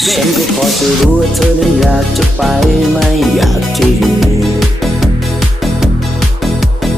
ฉันก็พอจะรู้ว่าเธอนั้นอยากจะไปไม่อยากที่อยู่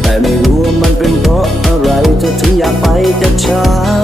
แต่ไม่รู้ว่ามันเป็นเพราะอะไรเธอถึงอยากไปแต่ฉัน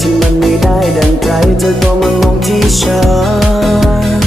ที่มันไม่ได้ดังใจเธอก็มาลงที่ฉัน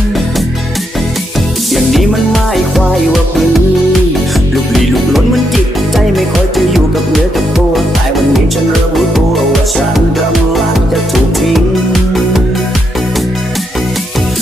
อย่างนี้มันไม่ควายว่าปลือลูกหลีลูกล้นมันจิตใจไม่ค่อยจะอยู่กับเนื้อกับตัวแต่วันนี้ฉันเริ่มรู้ตัวว่าฉันกำลังจะถูกทิ้ง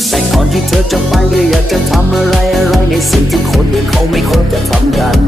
แต่ก่อนที่เธอจะไปก็อยากจะทำอะไรอะไรในสิ่งที่คนอื่นเขาไม่ควรจะทำกัน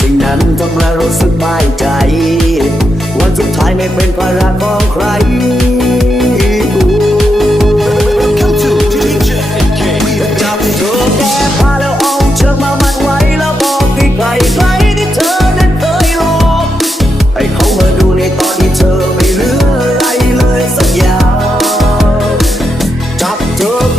สิ่งนั้นทำให้เราสบายใจ สุดท้ายไม่เป็นภาระของใคร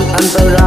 and umbrella.